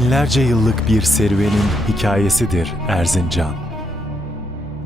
Binlerce yıllık bir serüvenin hikayesidir Erzincan.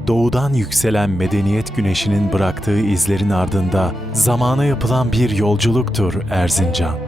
Doğudan yükselen medeniyet güneşinin bıraktığı izlerin ardında zamana yapılan bir yolculuktur Erzincan.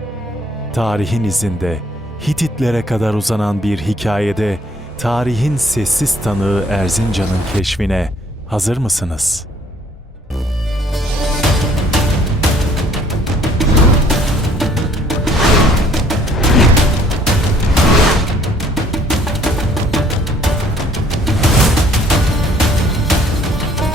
Tarihin izinde Hititlere kadar uzanan bir hikayede tarihin sessiz tanığı Erzincan'ın keşfine hazır mısınız?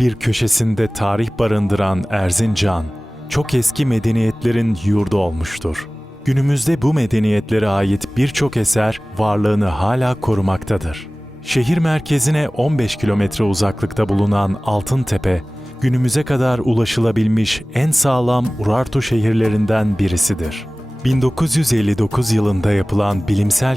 Bir köşesinde tarih barındıran Erzincan, çok eski medeniyetlerin yurdu olmuştur. Günümüzde bu medeniyetlere ait birçok eser varlığını hala korumaktadır. Şehir merkezine 15 kilometre uzaklıkta bulunan Altıntepe, günümüze kadar ulaşılabilmiş en sağlam Urartu şehirlerinden birisidir. 1959 yılında yapılan bilimsel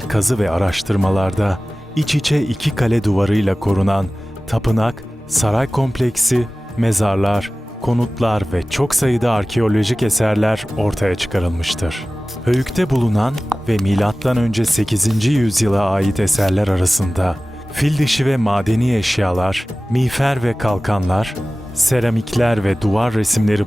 kazı ve araştırmalarda iç içe iki kale duvarıyla korunan tapınak, saray kompleksi, mezarlar, konutlar ve çok sayıda arkeolojik eserler ortaya çıkarılmıştır. Höyük'te bulunan ve M.Ö. 8. yüzyıla ait eserler arasında fil dişi ve madeni eşyalar, miğfer ve kalkanlar, seramikler ve duvar resimleri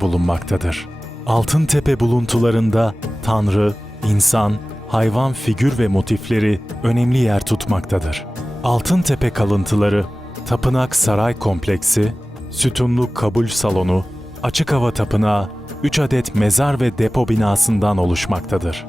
bulunmaktadır. Altıntepe buluntularında tanrı, insan, hayvan figür ve motifleri önemli yer tutmaktadır. Altıntepe kalıntıları, tapınak saray kompleksi, sütunlu kabul salonu, açık hava tapınağı, 3 adet mezar ve depo binasından oluşmaktadır.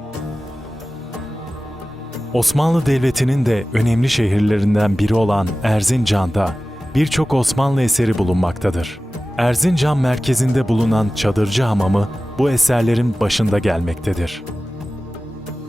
Osmanlı Devleti'nin de önemli şehirlerinden biri olan Erzincan'da birçok Osmanlı eseri bulunmaktadır. Erzincan merkezinde bulunan Çadırcı Hamamı bu eserlerin başında gelmektedir.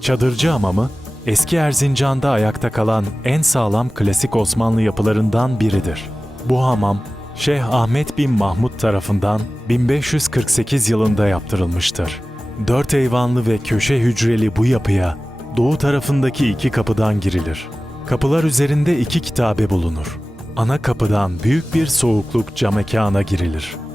Çadırcı Hamamı, eski Erzincan'da ayakta kalan en sağlam klasik Osmanlı yapılarından biridir. Bu hamam, Şeyh Ahmet bin Mahmud tarafından 1548 yılında yaptırılmıştır. Dört eyvanlı ve köşe hücreli bu yapıya doğu tarafındaki iki kapıdan girilir. Kapılar üzerinde iki kitabe bulunur. Ana kapıdan büyük bir soğukluk camekana girilir.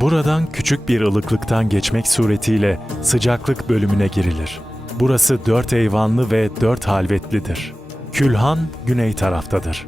Buradan küçük bir ılıklıktan geçmek suretiyle sıcaklık bölümüne girilir. Burası dört eyvanlı ve dört halvetlidir. Külhan güney taraftadır.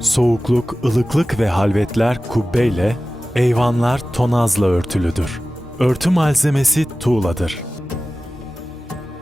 Soğukluk, ılıklık ve halvetler kubbeyle, eyvanlar tonazla örtülüdür. Örtü malzemesi tuğladır.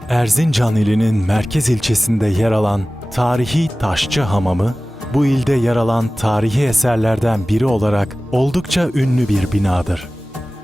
Erzincan ilinin merkez ilçesinde yer alan tarihi Taşçı Hamamı, bu ilde yer alan tarihi eserlerden biri olarak oldukça ünlü bir binadır.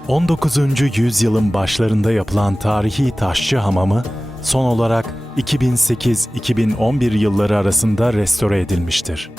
19. yüzyılın başlarında yapılan tarihi Taşçı Hamamı, son olarak 2008-2011 yılları arasında restore edilmiştir.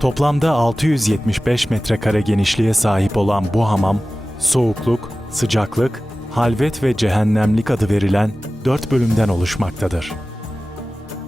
Toplamda 675 metrekare genişliğe sahip olan bu hamam, soğukluk, sıcaklık, halvet ve cehennemlik adı verilen dört bölümden oluşmaktadır.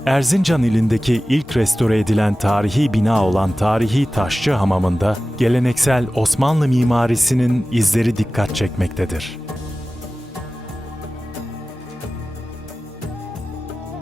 Erzincan ilindeki ilk restore edilen tarihi bina olan Tarihi Taşçı Hamamı'nda geleneksel Osmanlı mimarisinin izleri dikkat çekmektedir.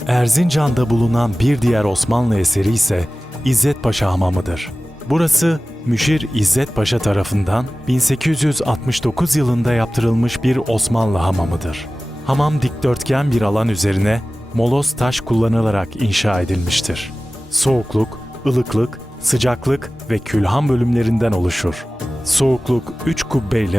Erzincan'da bulunan bir diğer Osmanlı eseri ise İzzet Paşa Hamamı'dır. Burası Müşir İzzet Paşa tarafından 1869 yılında yaptırılmış bir Osmanlı hamamıdır. Hamam dikdörtgen bir alan üzerine moloz taş kullanılarak inşa edilmiştir. Soğukluk, ılıklık, sıcaklık ve külhan bölümlerinden oluşur. Soğukluk 3 kubbeyle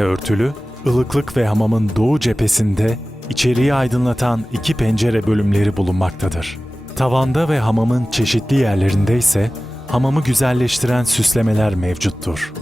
örtülü, ılıklık ve hamamın doğu cephesinde içeriği aydınlatan iki pencere bölümleri bulunmaktadır. Tavanda ve hamamın çeşitli yerlerinde ise hamamı güzelleştiren süslemeler mevcuttur.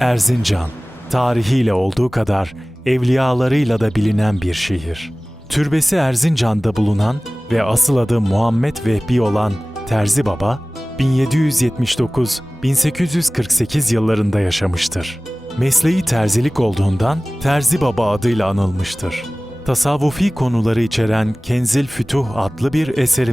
Erzincan, tarihiyle olduğu kadar evliyalarıyla da bilinen bir şehir. Türbesi Erzincan'da bulunan ve asıl adı Muhammed Vehbi olan Terzi Baba, 1779-1848 yıllarında yaşamıştır. Mesleği terzilik olduğundan Terzi Baba adıyla anılmıştır. Tasavvufi konuları içeren Kenzil Fütuh adlı bir eseri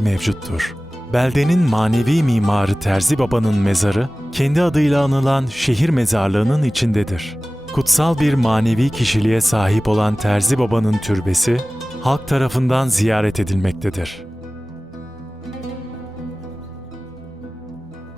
mevcuttur. Beldenin manevi mimarı Terzi Baba'nın mezarı, kendi adıyla anılan şehir mezarlığının içindedir. Kutsal bir manevi kişiliğe sahip olan Terzi Baba'nın türbesi, halk tarafından ziyaret edilmektedir.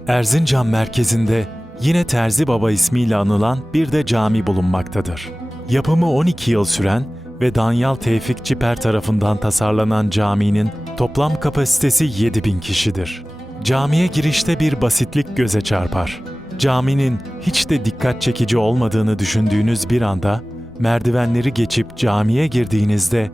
Erzincan merkezinde yine Terzi Baba ismiyle anılan bir de cami bulunmaktadır. Yapımı 12 yıl süren ve Danyal Tevfik Çiper tarafından tasarlanan caminin toplam kapasitesi 7000 kişidir. Camiye girişte bir basitlik göze çarpar. Caminin hiç de dikkat çekici olmadığını düşündüğünüz bir anda merdivenleri geçip camiye girdiğinizde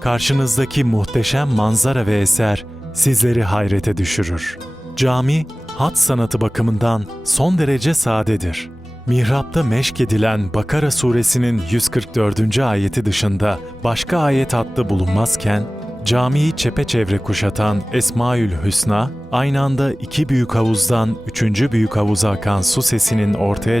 karşınızdaki muhteşem manzara ve eser sizleri hayrete düşürür. Cami, hat sanatı bakımından son derece sadedir. Mihrapta meşk edilen Bakara suresinin 144. ayeti dışında başka ayet hattı bulunmazken, camiyi çepeçevre kuşatan Esmaül Hüsna, aynı anda iki büyük havuzdan üçüncü büyük havuza akan su sesinin ortaya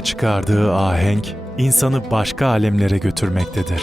çıkardığı ahenk, insanı başka alemlere götürmektedir.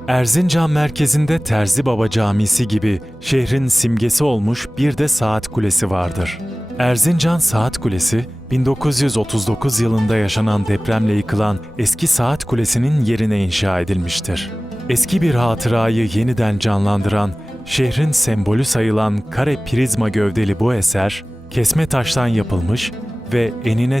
Erzincan merkezinde Terzi Baba Camisi gibi şehrin simgesi olmuş bir de saat kulesi vardır. Erzincan Saat Kulesi, 1939 yılında yaşanan depremle yıkılan eski saat kulesinin yerine inşa edilmiştir. Eski bir hatırayı yeniden canlandıran, şehrin sembolü sayılan kare prizma gövdeli bu eser, kesme taştan yapılmış ve enine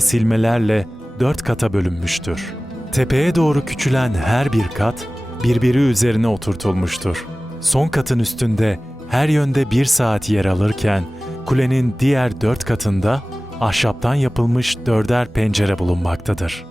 silmelerle dört kata bölünmüştür. Tepeye doğru küçülen her bir kat, birbiri üzerine oturtulmuştur. Son katın üstünde her yönde bir saat yer alırken, kulenin diğer dört katında ahşaptan yapılmış dörder pencere bulunmaktadır.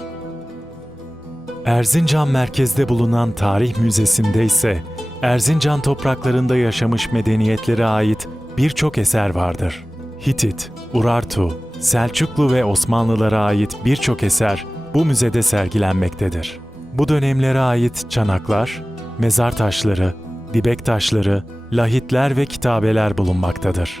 Erzincan merkezde bulunan Tarih Müzesi'nde ise Erzincan topraklarında yaşamış medeniyetlere ait birçok eser vardır. Hitit, Urartu, Selçuklu ve Osmanlılara ait birçok eser bu müzede sergilenmektedir. Bu dönemlere ait çanaklar, mezar taşları, dibek taşları, lahitler ve kitabeler bulunmaktadır.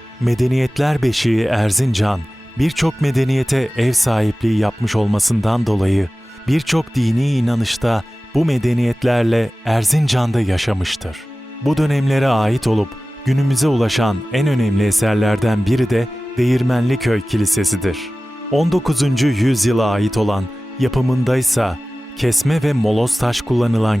Medeniyetler beşiği Erzincan, birçok medeniyete ev sahipliği yapmış olmasından dolayı birçok dini inanışta bu medeniyetlerle Erzincan'da yaşamıştır. Bu dönemlere ait olup günümüze ulaşan en önemli eserlerden biri de Değirmenli Köy Kilisesi'dir. 19. yüzyıla ait olan yapımındaysa kesme ve moloz taş kullanılan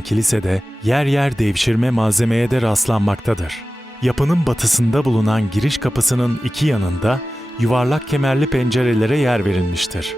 kilisede yer yer devşirme malzemeye de rastlanmaktadır. Yapının batısında bulunan giriş kapısının iki yanında yuvarlak kemerli pencerelere yer verilmiştir.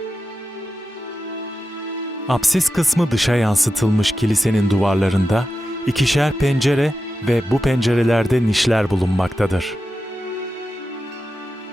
Apsis kısmı dışa yansıtılmış kilisenin duvarlarında ikişer pencere ve bu pencerelerde nişler bulunmaktadır.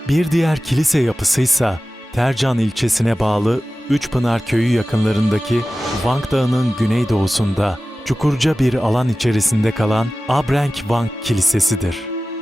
Bir diğer kilise yapısıysa Tercan ilçesine bağlı Üçpınar köyü yakınlarındaki Vank Dağı'nın güneydoğusunda çukurca bir alan içerisinde kalan Abrenk Vank Kilisesi'dir.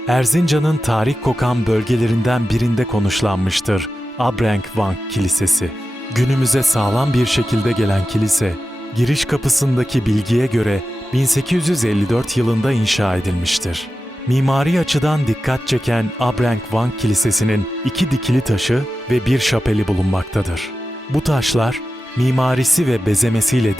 Erzincan'ın tarih kokan bölgelerinden birinde konuşlanmıştır Abrenk Vank Kilisesi. Günümüze sağlam bir şekilde gelen kilise, giriş kapısındaki bilgiye göre 1854 yılında inşa edilmiştir. Mimari açıdan dikkat çeken Abrenk Vank Kilisesi'nin iki dikili taşı ve bir şapeli bulunmaktadır. Bu taşlar mimarisi ve bezemesiyle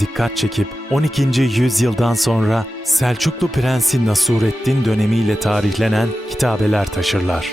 dikkat çekip 12. yüzyıldan sonra Selçuklu Prensi Nasureddin dönemiyle tarihlenen kitabeler taşırlar.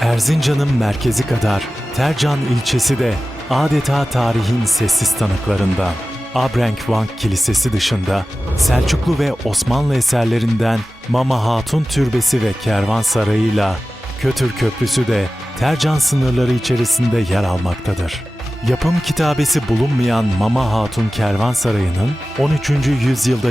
Erzincan'ın merkezi kadar Tercan ilçesi de adeta tarihin sessiz tanıklarından. Abrenk Vank Kilisesi dışında Selçuklu ve Osmanlı eserlerinden Mama Hatun Türbesi ve Kervansarayı'yla Kötür Köprüsü de Tercan sınırları içerisinde yer almaktadır. Yapım kitabesi bulunmayan Mama Hatun Kervansarayı'nın 13. yüzyılda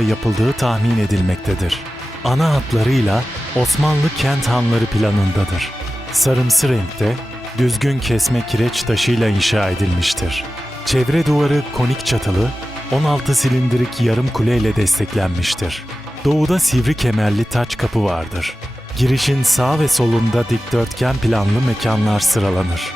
yapıldığı tahmin edilmektedir. Ana hatlarıyla Osmanlı kent hanları planındadır. Sarımsı renkte, düzgün kesme kireç taşıyla inşa edilmiştir. Çevre duvarı konik çatılı, 16 silindirik yarım kule ile desteklenmiştir. Doğuda sivri kemerli taç kapı vardır. Girişin sağ ve solunda dikdörtgen planlı mekanlar sıralanır.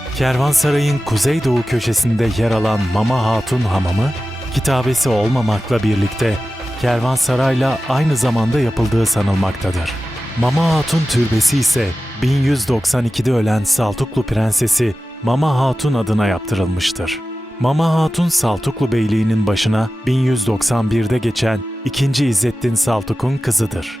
Kervansarayın kuzeydoğu köşesinde yer alan Mama Hatun Hamamı, kitabesi olmamakla birlikte kervansarayla aynı zamanda yapıldığı sanılmaktadır. Mama Hatun Türbesi ise 1192'de ölen Saltuklu Prensesi Mama Hatun adına yaptırılmıştır. Mama Hatun Saltuklu Beyliği'nin başına 1191'de geçen 2. İzzettin Saltuk'un kızıdır.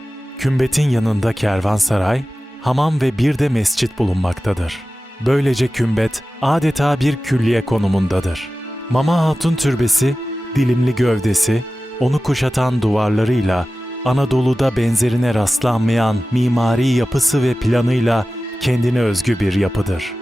Kümbetin yanında kervansaray, hamam ve bir de mescit bulunmaktadır. Böylece kümbet adeta bir külliye konumundadır. Mama Hatun Türbesi, dilimli gövdesi, onu kuşatan duvarlarıyla Anadolu'da benzerine rastlanmayan mimari yapısı ve planıyla kendine özgü bir yapıdır.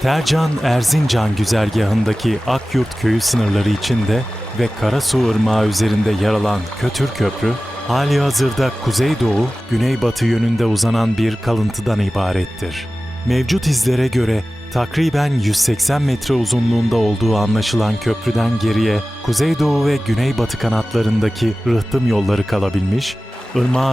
Tercan Erzincan güzergahındaki Akyurt köyü sınırları içinde ve Karasu Irmağı üzerinde yer alan Kötür Köprü, hali hazırda kuzeydoğu, güneybatı yönünde uzanan bir kalıntıdan ibarettir. Mevcut izlere göre takriben 180 metre uzunluğunda olduğu anlaşılan köprüden geriye kuzeydoğu ve güneybatı kanatlarındaki rıhtım yolları kalabilmiş, ırmağı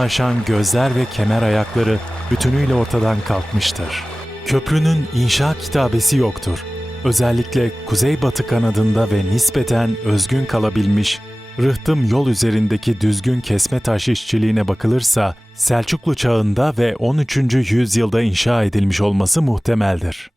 aşan gözler ve kemer ayakları bütünüyle ortadan kalkmıştır. Köprünün inşa kitabesi yoktur. Özellikle kuzeybatı kanadında ve nispeten özgün kalabilmiş rıhtım yol üzerindeki düzgün kesme taş işçiliğine bakılırsa Selçuklu çağında ve 13. yüzyılda inşa edilmiş olması muhtemeldir.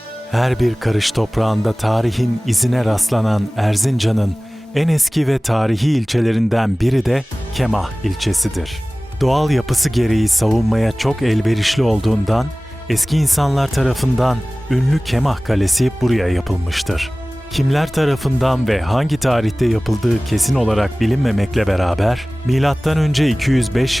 Her bir karış toprağında tarihin izine rastlanan Erzincan'ın en eski ve tarihi ilçelerinden biri de Kemah ilçesidir. Doğal yapısı gereği savunmaya çok elverişli olduğundan eski insanlar tarafından ünlü Kemah Kalesi buraya yapılmıştır. Kimler tarafından ve hangi tarihte yapıldığı kesin olarak bilinmemekle beraber M.Ö. 205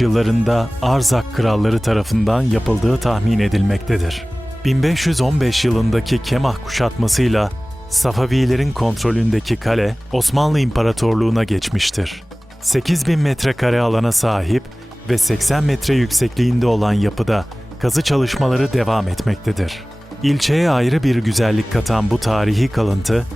yıllarında Arzak kralları tarafından yapıldığı tahmin edilmektedir. 1515 yılındaki Kemah kuşatmasıyla Safavilerin kontrolündeki kale Osmanlı İmparatorluğu'na geçmiştir. 8000 metrekare alana sahip ve 80 metre yüksekliğinde olan yapıda kazı çalışmaları devam etmektedir. İlçeye ayrı bir güzellik katan bu tarihi kalıntı,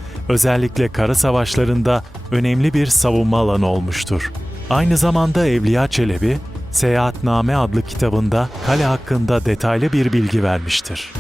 özellikle kara savaşlarında önemli bir savunma alanı olmuştur. Aynı zamanda Evliya Çelebi, Seyahatname adlı kitabında kale hakkında detaylı bir bilgi vermiştir.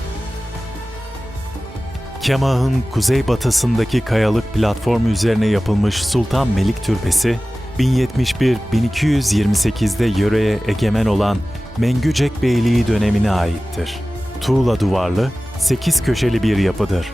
Kemah'ın kuzeybatısındaki kayalık platform üzerine yapılmış Sultan Melik Türbesi, 1071-1228'de yöreye egemen olan Mengücek Beyliği dönemine aittir. Tuğla duvarlı, 8 köşeli bir yapıdır.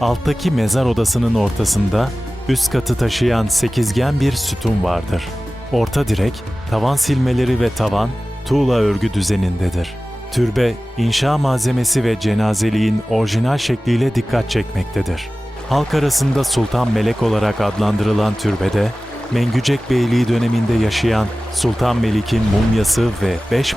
Alttaki mezar odasının ortasında üst katı taşıyan sekizgen bir sütun vardır. Orta direk, tavan silmeleri ve tavan tuğla örgü düzenindedir. Türbe, inşa malzemesi ve cenazeliğin orijinal şekliyle dikkat çekmektedir. Halk arasında Sultan Melek olarak adlandırılan türbede, Mengücek Beyliği döneminde yaşayan Sultan Melik'in mumyası ve beş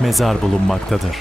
mezar bulunmaktadır.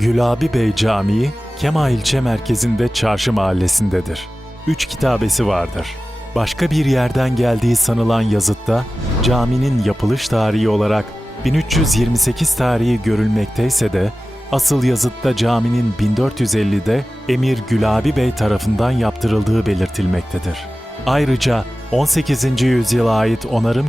Gülabi Bey Camii, Kema ilçe merkezinde Çarşı mahallesindedir. Üç kitabesi vardır. Başka bir yerden geldiği sanılan yazıtta caminin yapılış tarihi olarak 1328 tarihi görülmekteyse de asıl yazıtta caminin 1450'de Emir Gülabi Bey tarafından yaptırıldığı belirtilmektedir. Ayrıca 18. yüzyıla ait onarım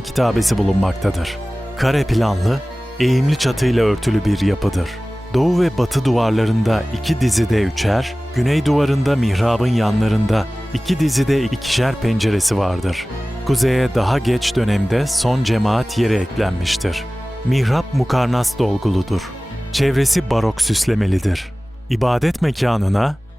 kitabesi bulunmaktadır. Kare planlı, eğimli çatıyla örtülü bir yapıdır. Doğu ve batı duvarlarında iki dizide üçer, güney duvarında mihrabın yanlarında iki dizide ikişer penceresi vardır. Kuzeye daha geç dönemde son cemaat yeri eklenmiştir. Mihrap mukarnas dolguludur. Çevresi barok süslemelidir. İbadet mekanına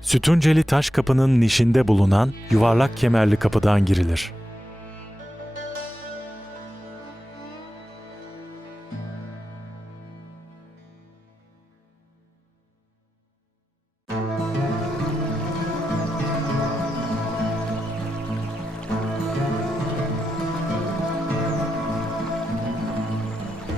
sütunceli taş kapının nişinde bulunan yuvarlak kemerli kapıdan girilir.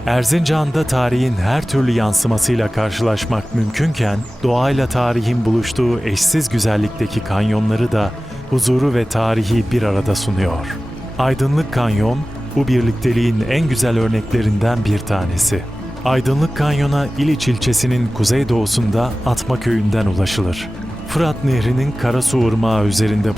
Erzincan'da tarihin her türlü yansımasıyla karşılaşmak mümkünken, doğayla tarihin buluştuğu eşsiz güzellikteki kanyonları da huzuru ve tarihi bir arada sunuyor. Aydınlık Kanyon, bu birlikteliğin en güzel örneklerinden bir tanesi. Aydınlık Kanyon'a İliç ilçesinin kuzeydoğusunda Atma köyünden ulaşılır. Fırat Nehri'nin Karasu Irmağı üzerinde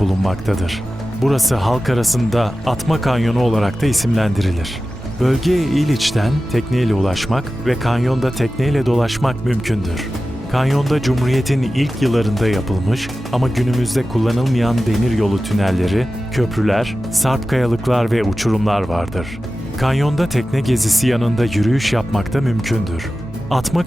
bulunmaktadır. Burası halk arasında Atma Kanyonu olarak da isimlendirilir. Bölgeye İliç'ten tekneyle ulaşmak ve kanyonda tekneyle dolaşmak mümkündür. Kanyonda Cumhuriyet'in ilk yıllarında yapılmış ama günümüzde kullanılmayan demir yolu tünelleri, köprüler, sarp kayalıklar ve uçurumlar vardır. Kanyonda tekne gezisi yanında yürüyüş yapmak da mümkündür. Atma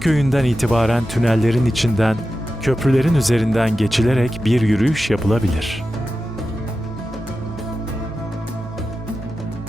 köyünden itibaren tünellerin içinden, köprülerin üzerinden geçilerek bir yürüyüş yapılabilir.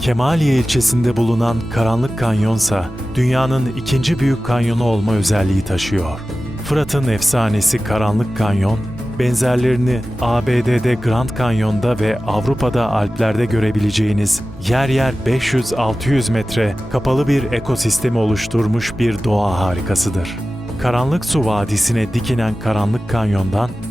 Kemaliye ilçesinde bulunan Karanlık Kanyonsa dünyanın ikinci büyük kanyonu olma özelliği taşıyor. Fırat'ın efsanesi Karanlık Kanyon, benzerlerini ABD'de Grand Canyon'da ve Avrupa'da Alplerde görebileceğiniz yer yer 500-600 metre kapalı bir ekosistemi oluşturmuş bir doğa harikasıdır. Karanlık Su Vadisi'ne dikinen Karanlık Kanyon'dan,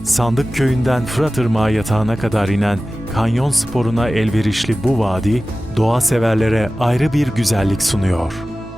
Sandık Köyü'nden Fırat Irmağı yatağına kadar inen kanyon sporuna elverişli bu vadi, doğa severlere ayrı bir güzellik sunuyor.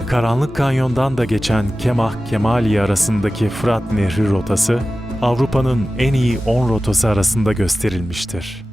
Karanlık Kanyon'dan da geçen Kemah-Kemaliye arasındaki Fırat Nehri rotası, Avrupa'nın en iyi 10 rotası arasında gösterilmiştir.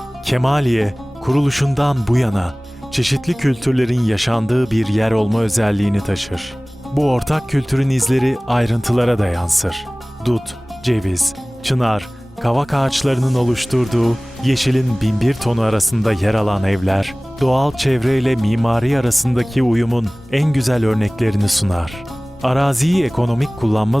Kemaliye, kuruluşundan bu yana çeşitli kültürlerin yaşandığı bir yer olma özelliğini taşır. Bu ortak kültürün izleri ayrıntılara da yansır. Dut, ceviz, çınar, kavak ağaçlarının oluşturduğu yeşilin binbir tonu arasında yer alan evler, doğal çevreyle mimari arasındaki uyumun en güzel örneklerini sunar. Araziyi ekonomik kullanma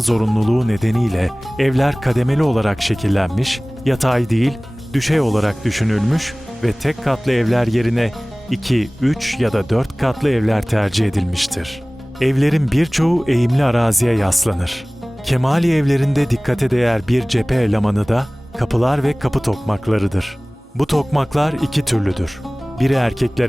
zorunluluğu nedeniyle evler kademeli olarak şekillenmiş, yatay değil, düşey olarak düşünülmüş ve tek katlı evler yerine 2, 3 ya da 4 katlı evler tercih edilmiştir. Evlerin birçoğu eğimli araziye yaslanır. Kemali evlerinde dikkate değer bir cephe elemanı da kapılar ve kapı tokmaklarıdır. Bu tokmaklar iki türlüdür. Biri erkekler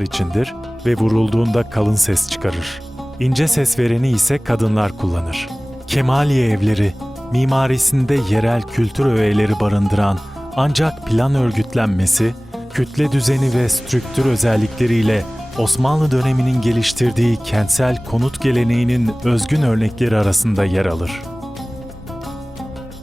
içindir ve vurulduğunda kalın ses çıkarır. İnce ses vereni ise kadınlar kullanır. Kemaliye evleri, mimarisinde yerel kültür öğeleri barındıran ancak plan örgütlenmesi, kütle düzeni ve strüktür özellikleriyle Osmanlı döneminin geliştirdiği kentsel konut geleneğinin özgün örnekleri arasında yer alır.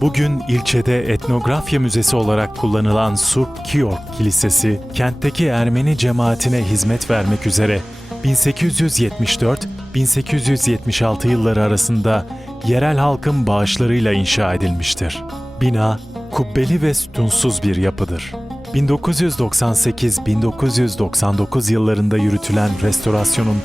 Bugün ilçede etnografya müzesi olarak kullanılan Surp Kiyork Kilisesi, kentteki Ermeni cemaatine hizmet vermek üzere 1874-1876 yılları arasında yerel halkın bağışlarıyla inşa edilmiştir. Bina, kubbeli ve sütunsuz bir yapıdır. 1998-1999 yıllarında yürütülen restorasyonun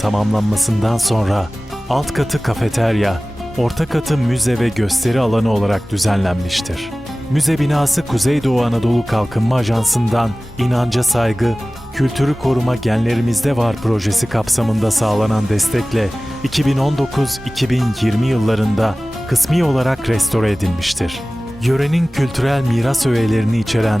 tamamlanmasından sonra alt katı kafeterya, orta katı müze ve gösteri alanı olarak düzenlenmiştir. Müze binası Kuzeydoğu Anadolu Kalkınma Ajansı'ndan inanca saygı, kültürü koruma genlerimizde var projesi kapsamında sağlanan destekle 2019-2020 yıllarında kısmi olarak restore edilmiştir. Yörenin kültürel miras öğelerini içeren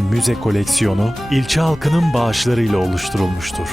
müze koleksiyonu ilçe halkının bağışlarıyla oluşturulmuştur.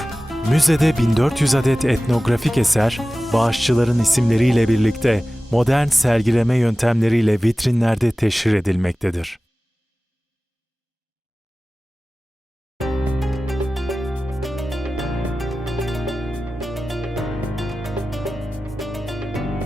Müzede 1400 adet etnografik eser, bağışçıların isimleriyle birlikte modern sergileme yöntemleriyle vitrinlerde teşhir edilmektedir.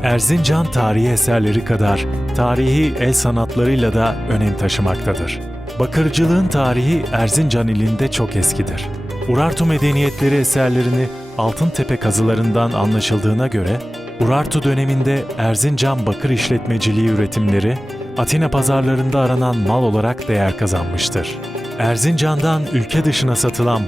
Erzincan tarihi eserleri kadar tarihi el sanatlarıyla da önem taşımaktadır. Bakırcılığın tarihi Erzincan ilinde çok eskidir. Urartu medeniyetleri eserlerini Altıntepe kazılarından anlaşıldığına göre Urartu döneminde Erzincan bakır işletmeciliği üretimleri Atina pazarlarında aranan mal olarak değer kazanmıştır. Erzincan'dan ülke dışına satılan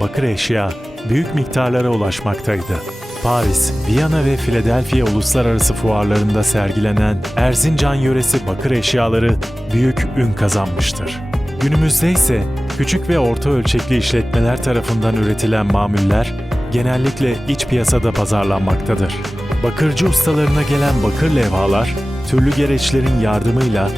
bakır eşya büyük miktarlara ulaşmaktaydı. Paris, Viyana ve Philadelphia uluslararası fuarlarında sergilenen Erzincan yöresi bakır eşyaları büyük ün kazanmıştır. Günümüzde ise küçük ve orta ölçekli işletmeler tarafından üretilen mamuller genellikle iç piyasada pazarlanmaktadır. Bakırcı ustalarına gelen bakır levhalar, türlü gereçlerin yardımıyla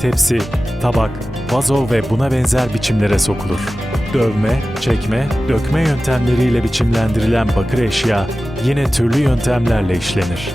tepsi, tabak, vazo ve buna benzer biçimlere sokulur. Dövme, çekme, dökme yöntemleriyle biçimlendirilen bakır eşya yine türlü yöntemlerle işlenir.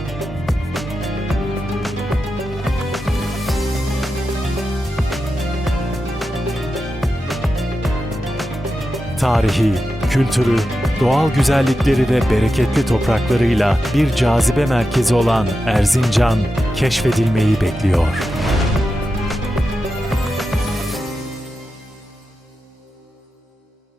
Tarihi, kültürü, doğal güzellikleri ve bereketli topraklarıyla bir cazibe merkezi olan Erzincan keşfedilmeyi bekliyor.